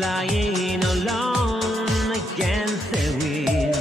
flying alone against the wind.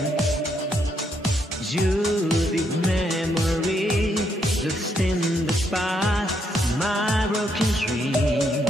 Judith memory just in the past, my broken dream.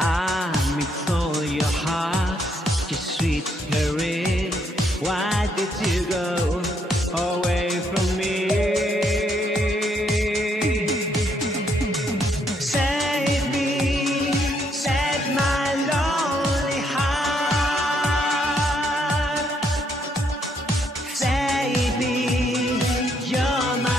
I ah, miss all your hearts, your sweet Paris. Why did you go?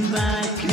back.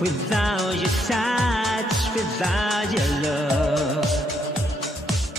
without your touch, without your love.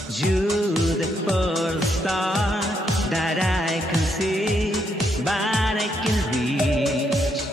You're the first star that I can see, but I can reach.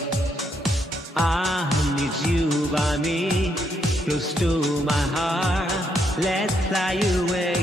I need you by me, close to my heart. Let's fly away.